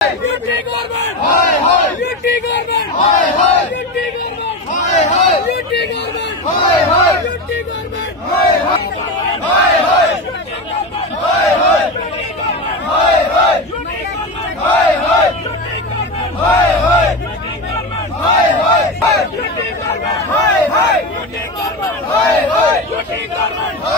UT government. UT government. UT government. UT government. UT government.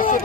Hey,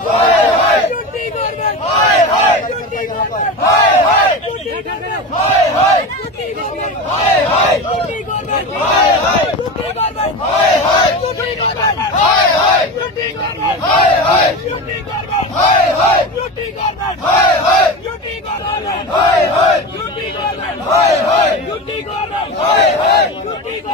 hey!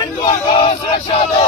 हिंदुओं को सुरक्षा दो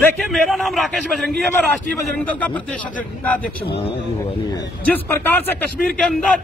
देखिए मेरा नाम राकेश बजरंगी है मैं राष्ट्रीय बजरंग दल का प्रदेश अध्यक्ष हूँ। जिस प्रकार से कश्मीर के अंदर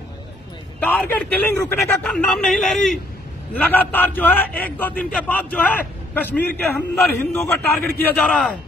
टारगेट किलिंग रुकने का नाम नहीं ले रही लगातार जो है एक दो दिन के बाद जो है कश्मीर के अंदर हिंदुओं को टारगेट किया जा रहा है।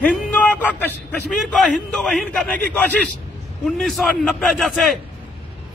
हिंदुओं को कश, कश्मीर को हिंदू वहीन करने की कोशिश 1990 जैसे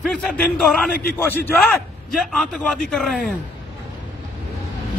फिर से दिन दोहराने की कोशिश जो है ये आतंकवादी कर रहे हैं।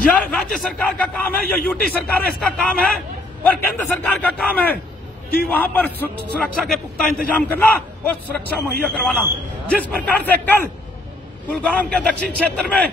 यह राज्य सरकार का काम है यह यूटी सरकार है, इसका काम है और केंद्र सरकार का काम है कि वहाँ पर सुरक्षा के पुख्ता इंतज़ाम करना और सुरक्षा मुहैया करवाना। जिस प्रकार से कल कुलगाम के दक्षिण क्षेत्र में,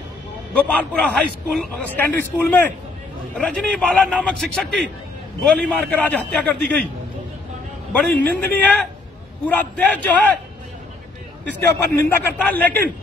Gopalpura high school secondary school में रजनी बाला नामक शिक्षक की गोली मारकर आज हत्या कर दी गई। बड़ी निंदनीय है, पूरा देश जो है इसके ऊपर निंदा करता है, लेकिन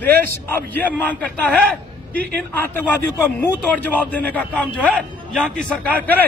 देश अब ये मांग करता है कि इन आतंकवादियों को मुँह तोड़ जवाब देने का काम जो है यहाँ की सरकार करे।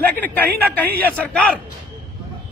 लेकिन कहीं ना कहीं यह सरकार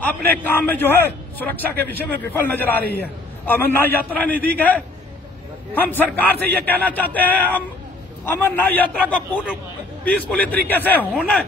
अपने काम में जो है सुरक्षा के विषय में विफल नज़र आ रही है। अमरनाथ यात्रा नज़दीक है। हम सरकार से ये कहना चाहते हैं, हम अमरनाथ यात्रा को पूर्ण पीसफुली तरीके से होने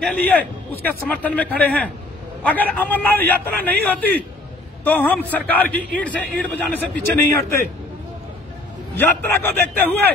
के लिए उसके समर्थन में खड़े हैं। अगर अमरनाथ यात्रा नहीं होती तो हम सरकार की ईंट से ईंट बजाने से पीछे नहीं हटते। यात्रा को देखते हुए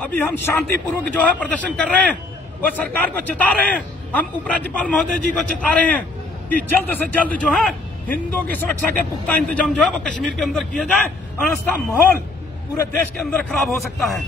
अभी हम शांतिपूर्वक जो है प्रदर्शन कर रहे हैं वो सरकार को चिता रहे हैं, हम उपराज्यपाल महोदय जी को चिता रहे हैं कि जल्द से जल्द जो है हिंदुओं की सुरक्षा के पुख्ता इंतज़ाम जो है वो कश्मीर के अंदर किए जाए। अनस्था माहौल पूरे देश के अंदर खराब हो सकता है।